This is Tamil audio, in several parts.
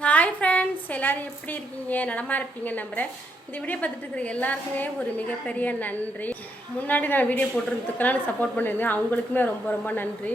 ஹாய் ஃப்ரெண்ட்ஸ் எல்லோரும் எப்படி இருக்கீங்க? நலமாக இருப்பீங்க நம்புகிறேன் இந்த வீடியோ பார்த்துட்டு இருக்கிற எல்லாருக்குமே ஒரு மிகப்பெரிய நன்றி. முன்னாடி நான் வீடியோ போட்டிருந்ததுக்கெல்லாம் சப்போர்ட் பண்ணியிருந்தேன். அவங்களுக்குமே ரொம்ப ரொம்ப நன்றி.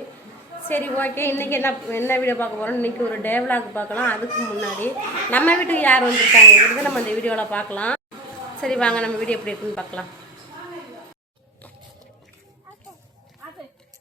சரி ஓகே இன்றைக்கி என்ன என்ன வீடியோ பார்க்க போகிறோம் இன்றைக்கி ஒரு டேவ்லாக் பார்க்கலாம். அதுக்கு முன்னாடி நம்ம வீட்டுக்கு யார் வந்திருக்காங்க? நம்ம இந்த வீடியோவில் பார்க்கலாம். சரி வாங்க நம்ம வீடியோ எப்படி இருக்குன்னு பார்க்கலாம்.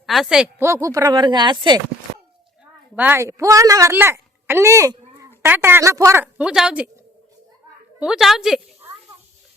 ஆசை. போ கூப்பிட்றேன் பாருங்க ஆசை. பாய். போ நான் வரல. அண்ணி. டாட்டா நான் போகிறேன் மூச்சாவுச்சு மூச்சாவுச்சு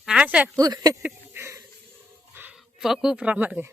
ஆசை கூ- போ கூப்பிட்றேன் பாருங்க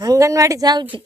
அங்கன்வாடி சாவுச்சு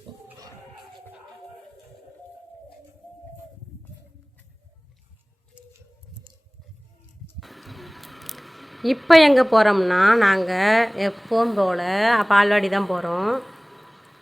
இப்போ எங்கே போகிறோம்னா நாங்கள் எப்பவும் போல் பால்வாடி தான் போகிறோம்.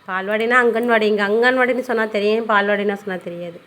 பால்வாடினா அங்கன்வாடி. இங்கே அங்கன்வாடின்னு சொன்னால் தெரியும் பால்வாடினா சொன்னால் தெரியாது.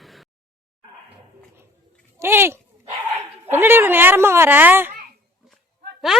ஏய் என்னடி இவ்வளோ நேரமாக வர? ஆ?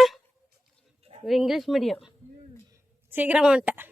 English medium. சீக்கிரமாக வந்துட்டேன்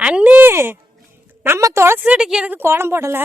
அண்ணி! நம்ம துளசி செடிக்கு எதுக்கு கோலம் போடல?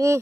ம்.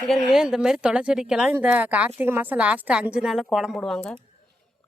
இங்க இந்த மாதிரி துளசி செடிக்கெல்லாம் இந்த கார்த்திகை மாதம் லாஸ்ட்டு அஞ்சு நாள் கோலம் போடுவாங்க.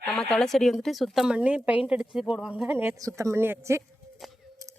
நம்ம துளசி செடி வந்துட்டு சுத்தம் பண்ணி பெயிண்ட் அடித்து போடுவாங்க. நேற்று சுத்தம் பண்ணி வச்சு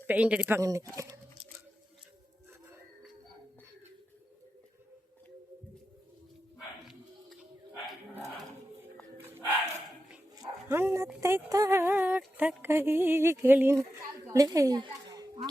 பெயிண்ட் அடிப்பாங்க இன்னைக்கு. அன்னத்தை தாட்ட கைகளின்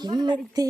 கிண்ணத்தை.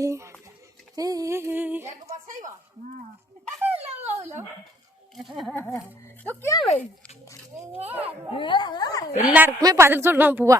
எல்லாருக்குமே பதில் சொல்லுவான் பூவா.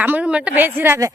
தமிழ் மட்டும் பேசிடாத.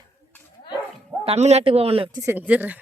தமிழ்நாட்டுக்கு ஒன்று வச்சு செஞ்சிடுறேன்.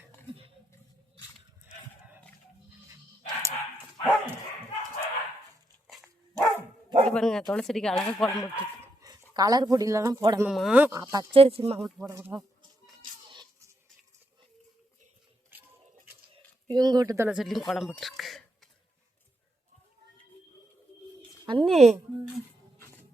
பாருங்க துளசடிக்கு அழகாக குழம்பு போட்டு கலர் பொடியிலலாம் போடணுமா? பச்சரிசி மாவு போடக்கூடாது இவங்க வீட்டு தலை கோலம் போட்டிருக்கு அண்ணி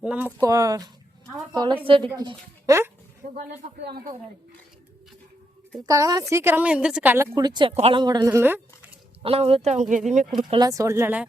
நம்ம கொ துளசெடிக்கு ஆ? இதுக்காக தான் சீக்கிரமாக எந்திரிச்சு கடல குளித்தேன் கோலம் போடணும்னு. ஆனால் வந்துட்டு அவங்க எதுவுமே கொடுக்கல சொல்லலை.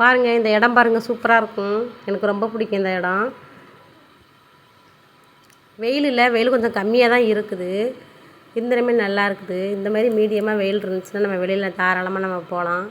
பாருங்கள் இந்த இடம் பாருங்கள் சூப்பராக இருக்கும். எனக்கு ரொம்ப பிடிக்கும் இந்த இடம். வெயில் இல்லை வெயில் கொஞ்சம் கம்மியாக தான் இருக்குது. இருந்தனமே நல்லா இருக்குது. இந்த மாதிரி மீடியமாக வெயில் இருந்துச்சுன்னா நம்ம வெளியில் தாராளமாக நம்ம போகலாம்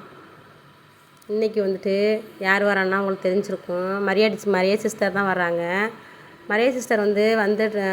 இன்றைக்கி வந்துட்டு யார் வரான்னா உங்களுக்கு தெரிஞ்சிருக்கும். மரியாடிச்சு மரியா சிஸ்டர் தான் வர்றாங்க. மரியா சிஸ்டர் வந்து வந்துட்டு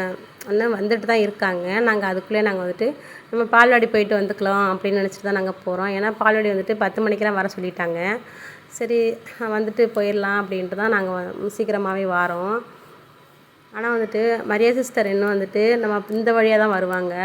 இன்னும் வந்துட்டு தான் இருக்காங்க. நாங்கள் அதுக்குள்ளே நாங்கள் வந்துட்டு நம்ம பால்வாடி போயிட்டு வந்துக்கலாம் அப்படின்னு நினச்சிட்டு தான் நாங்கள் போகிறோம் ஏன்னா பால்வாடி வந்துட்டு பத்து மணிக்கெல்லாம் வர சொல்லிட்டாங்க. சரி வந்துட்டு போயிடலாம் அப்படின்ட்டு தான் நாங்கள் சீக்கிரமாகவே வாரோம். ஆனால் வந்துட்டு மரியா சிஸ்டர் இன்னும் வந்துட்டு நம்ம இந்த வழியாக தான் வருவாங்க.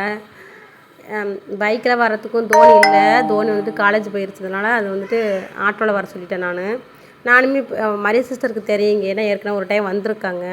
பைக்கில் வரத்துக்கும் தோனி இல்லை. தோனி வந்துட்டு காலேஜ் போயிருச்சதுனால அது வந்துட்டு ஆட்டோவில் வர சொல்லிட்டேன் நான். நானுமே இப்போ மரியா சிஸ்டருக்கு தெரியுங்க ஏன்னா ஏற்கனவே ஒரு டைம் வந்திருக்காங்க.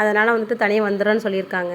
அதனால் வந்துட்டு தனியாக வந்துடுறேன்னு சொல்லியிருக்காங்க.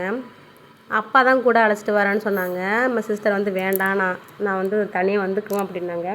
அப்பா தான் கூட அழைச்சிட்டு வரேன்னு சொன்னாங்க. நம்ம சிஸ்டர் வந்து வேண்டாம் நான் நான் வந்து தனியாக வந்துக்குவேன் அப்படின்னாங்க.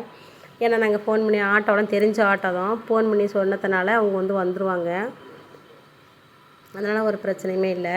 ஏன்னா நாங்கள் ஃபோன் பண்ணி ஆட்டோலாம் தெரிஞ்ச ஆட்டோ தான். ஃபோன் பண்ணி சொன்னதுனால அவங்க வந்து வந்துடுவாங்க அதனால் ஒரு பிரச்சனையுமே இல்லை.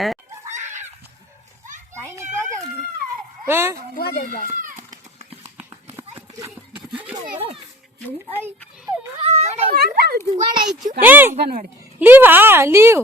லீவா? லீவ்.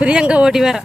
பிரியங்கா ஓடி வர.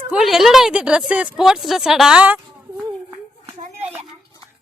ஸ்கூல் என்னடா இது ட்ரெஸ்ஸு ஸ்போர்ட்ஸ் ட்ரெஸ்ஸாடா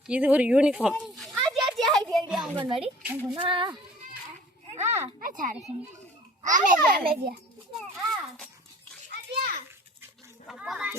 இது ஒரு யூனிஃபார்ம்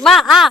வா ஆ.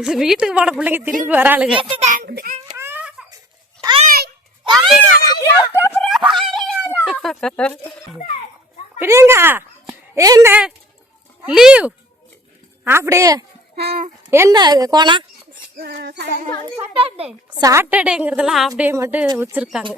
இது வீட்டுக்கு போன பிள்ளைங்க திரும்பி வராளுங்க. பிரியங்கா. என்ன? அப்படியே. என்ன கோணம் சாட்டர்டேங்கிறதெல்லாம் டே மட்டும் வச்சிருக்காங்க.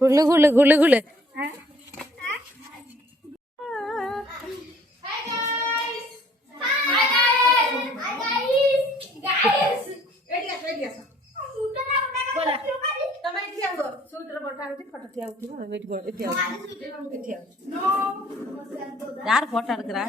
குள்ளு குள்ளு குள்ளு குள்ளு. யார் போட்டோ எடுக்கிறா?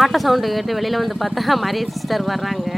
ஆட்டோ சவுண்டு கேட்டு வெளியில் வந்து பார்த்தா மரிய சிஸ்டர் வர்றாங்க.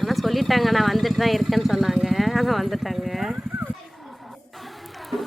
ஆனால் சொல்லிட்டாங்க நான் வந்துட்டு தான் இருக்கேன்னு சொன்னாங்க. ஆனால் வந்துட்டாங்க.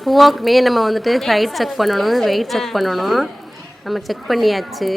பூவாக்குமே நம்ம வந்துட்டு ஹைட் செக் பண்ணணும் வெயிட் செக் பண்ணணும். நம்ம செக் பண்ணியாச்சு.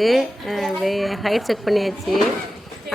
ஹைட் செக் பண்ணியாச்சு.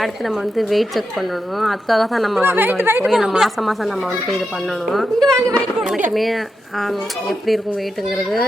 அடுத்து நம்ம வந்து வெயிட் செக் பண்ணணும். அதுக்காக தான் நம்ம வந்தோம் இப்போ ஏன்னா மாதம் மாதம் நம்ம வந்துட்டு இது பண்ணணும். எனக்குமே எப்படி இருக்கும் வெயிட்டுங்கிறது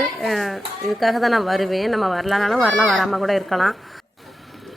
இதுக்காக தான் நான் வருவேன். நம்ம வரலனாலும் வரலாம் வராமல் கூட இருக்கலாம்.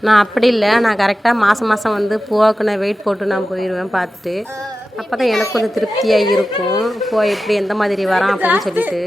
நான் அப்படி இல்லை. நான் கரெக்டாக மாதம் மாதம் வந்து பூவாவுக்கு நான் வெயிட் போட்டு நான் போயிடுவேன் பார்த்துட்டு. அப்போ தான் எனக்கு கொஞ்சம் திருப்தியாக இருக்கும். பூவா எப்படி எந்த மாதிரி வரான் அப்படின்னு சொல்லிட்டு.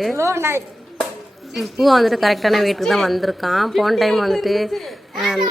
பூவா வந்துட்டு கரெக்டான வெயிட்டுக்கு தான் வந்திருக்கான். போன டைம் வந்துட்டு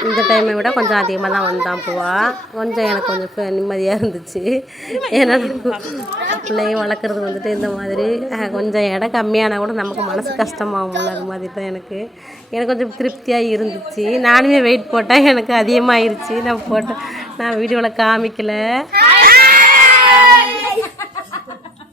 இந்த டைமை விட கொஞ்சம் அதிகமாக தான் வந்தான் பூவா. கொஞ்சம் எனக்கு கொஞ்சம் நிம்மதியாக இருந்துச்சு. ஏன்னா பிள்ளைங்க வளர்க்குறது வந்துட்டு இந்த மாதிரி கொஞ்சம் இடம் கம்மியானா கூட நமக்கு மனசு கஷ்டமாகும்ல அது மாதிரி தான் எனக்கு. எனக்கு கொஞ்சம் திருப்தியாக இருந்துச்சு. நானுமே வெயிட் போட்டேன் எனக்கு அதிகமாகிருச்சு நான் போட்டேன் நான் வீடியோவில் காமிக்கல.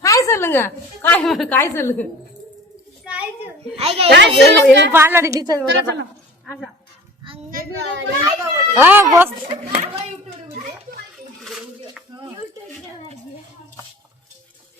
காய் சொல்லுங்க. காய் காய் சொல்லுங்க. எங்க எங்க பாலாடி டீச்சர்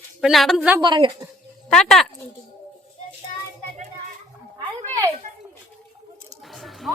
இப்போ நடந்து தான் போறாங்க டாட்டா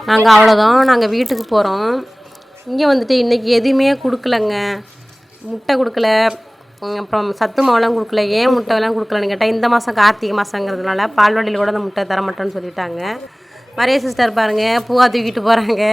நாங்கள் அவ்வளோதான் நாங்கள் வீட்டுக்கு போகிறோம் இங்கே வந்துட்டு இன்றைக்கி எதுவுமே கொடுக்கலங்க. முட்டை கொடுக்கல. அப்புறம் சத்து மாவுலாம் கொடுக்கல ஏன் முட்டைலாம் கொடுக்கலன்னு கேட்டால் இந்த மாதம் கார்த்திகை மாதங்கிறதுனால பால்வாடியில் கூட அந்த முட்டை தர மாட்டேன்னு சொல்லிட்டாங்க. மரிய சிஸ்டர் பாருங்கள் பூவா தூக்கிட்டு போகிறாங்க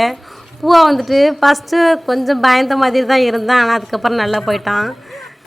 பூவா வந்துட்டு ஃபஸ்ட்டு கொஞ்சம் பயந்த மாதிரி தான் இருந்தான் ஆனால் அதுக்கப்புறம் நல்லா போயிட்டான்.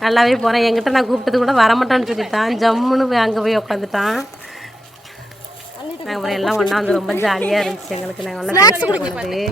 நல்லாவே போகிறேன் என்கிட்ட நான் கூப்பிட்டது கூட வரமாட்டான்னு சொல்லிட்டான். ஜம்முன்னு அங்கே போய் உட்காந்துட்டான் நாங்கள் அப்புறம் எல்லாம் ஒன்றா வந்து ரொம்ப ஜாலியாக இருந்துச்சு. எங்களுக்கு நாங்கள் எல்லாம் பேசிட்டு போனது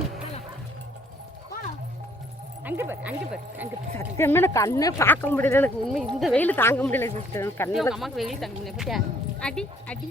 அங்கே பாரு அங்கே பாரு அங்கே சத்தியமே எனக்கு கண்ணே பார்க்க முடியல. எனக்கு உண்மை இந்த வெயில் தாங்க முடியல சிஸ்டர் கண்ணே உங்கள் அம்மாவுக்கு வெயில் தாங்க முடியல பத்தியா? அடி அடி.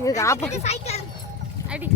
எனக்கு ஆப்ப அடி.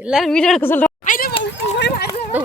எல்லாரும் வீடியோ எடுக்க சொல்கிறோம்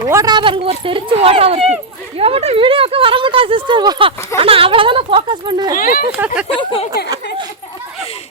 ஓடுறா பாருங்க ஒரு தெரிச்சு ஓடுறா இருக்கு எவன்ட்ட வீடியோக்கு வர மாட்டா சிஸ்டர் ஆனா அவ்வளவுதான் நான் ஃபோக்கஸ் பண்ணுவேன்.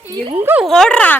எங்க ஓடுறா?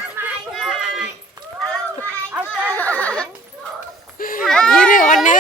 இரு ஒண்ணு.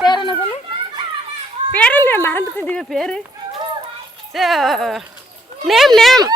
பேர் என்ன சொல்லு? பேர் என்ன மறந்துட்டு பேரு. Name name.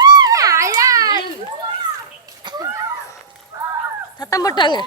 சத்தம் போட்டாங்க.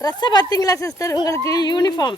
ட்ரெஸ்ஸை பார்த்தீங்களா சிஸ்டர் உங்களுக்கு யூனிஃபார்ம்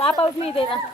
பாப்பாவுக்குமே இதே தான்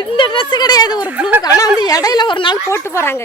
இந்த ட்ரெஸ் கிடையாது ஒரு ப்ளூ ஆனால் வந்து இடையில ஒரு நாள் போட்டு போகிறாங்க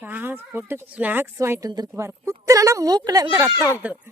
காசு போட்டு ஸ்நாக்ஸ் வாங்கிட்டு வந்திருக்கு பாரு. குத்துலன்னா மூக்குல இருந்து ரத்தம் வந்துடும்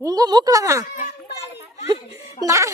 உங்க மூக்குல தான். நான்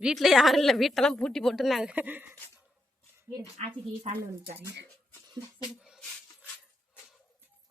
வீட்டில் யாரும் இல்லை. வீட்டெல்லாம் பூட்டி போட்டுருந்தாங்க. Yun, ate ki salon pa rin.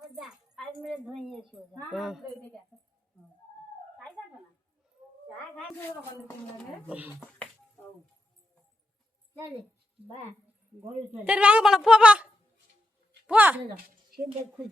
Hoda, ay mo na doon niya siya. Ha, ha, Kaya ka na. Kaya ka na ako ng tingnan. Oh. Dali, ba. Ter bang pala po ba? Po. Sige, kun.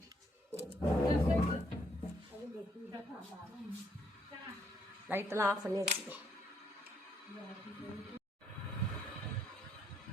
Light lang ako nito.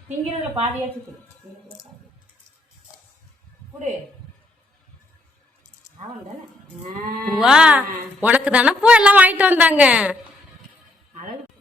திங்கிறதுல பாதி. கொடு. தானே? வா உனக்கு தானப்போ எல்லாம் வாங்கிட்டு வந்தாங்க.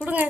கொடுங்க.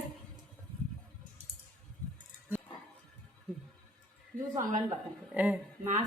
ஜூஸ்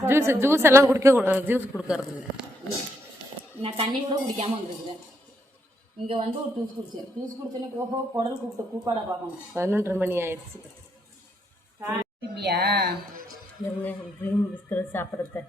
ஜூஸ் ஜூஸ் எல்லாம் குடிக்க ஜூஸ் கொடுக்கறது. நான் தண்ணி கூட குடிக்காம வந்துருக்குறேன் இங்கே வந்து ஒரு ஜூஸ் குடிச்சேன். ஜூஸ் குடிச்சேனே ஓஹோ குடல் கூப்பிட்டு கூப்பாட பார்க்கணும். பதினொன்றரை மணி ஆயிடுச்சு. இருங்க க்ரீன் பிஸ்கட் சாப்பிட்றது.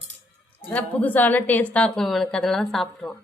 அதான் புதுசான டேஸ்ட்டாக இருக்கும் இவனுக்கு. அதனால தான்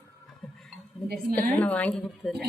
பிஸ்கட் நான் வாங்கி கொடுத்தது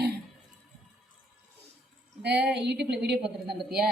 இந்த யூடியூப்ல வீடியோ பார்த்துருந்தேன் பார்த்தியா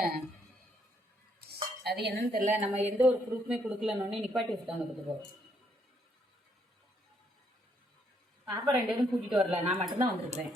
அது என்னன்னு தெரியல. நம்ம எந்த ஒரு ப்ரூஃப்மே கொடுக்கலன்னு நிப்பாட்டி வச்சுட்டாங்க பார்த்துக்கோ பாப்பா ரெண்டு பேரும் கூட்டிட்டு வரல. நான் மட்டும்தான் வந்திருக்கிறேன்.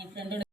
என் ஃப்ரெண்டோட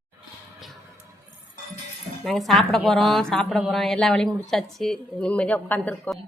நாங்கள் சாப்பிட போகிறோம் சாப்பிட போகிறோம் எல்லா வேலையும் முடிச்சாச்சு. நிம்மதியாக உட்காந்துருக்கோம்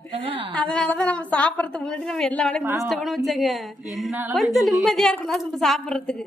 அதனால தான் நம்ம சாப்பிட்றதுக்கு முன்னாடி நம்ம எல்லா வேலையும் முடிச்சிட்டோம்னு வச்சுங்க கொஞ்சம் நிம்மதியாக இருக்கும் நான் நம்ம சாப்பிட்றதுக்கு.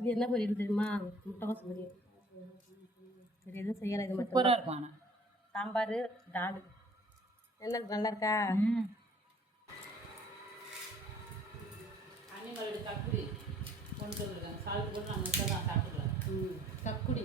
இது என்ன பொரியல் தெரியுமா? முட்டைக்கோஸ் பொரியல். சரி எதுவும் செய்யலை இது மட்டும். இருக்கும் சாம்பார் டால். என்ன நல்லா இருக்கா? அனிமலோட கக்குடி. கொண்டு வந்துருக்காங்க. சால்ட் போட்டு நம்ம தான் சாப்பிட்டுக்கலாம் ம். கக்குடி.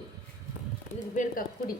இதுக்கு பேர் கக்குடி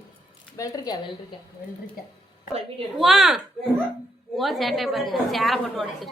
வெள்ளரிக்காய் வெள்ளரிக்காய் வெள்ளரிக்காய் வா. ஓ சேட்டை பாருங்க. சேரை போட்டு உடைச்சிரு.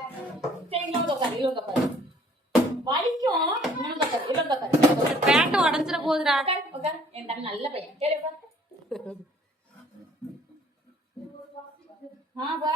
பேண்ட்டு உடஞ்சிட போகுதுடா. என் நல்ல பையன். ஆ பா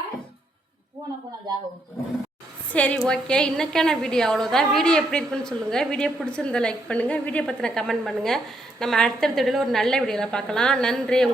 பூனை பூனை ஜாபம் சரி ஓகே. இன்னைக்கான வீடியோ அவ்வளோதான் வீடியோ எப்படி இருக்குன்னு சொல்லுங்கள் வீடியோ பிடிச்சிருந்தா லைக் பண்ணுங்கள் வீடியோ பற்றின கமெண்ட் பண்ணுங்கள் நம்ம அடுத்தடுத்த வீடியோவில் ஒரு நல்ல வீடியோவில் பார்க்கலாம். நன்றி. உங்கள்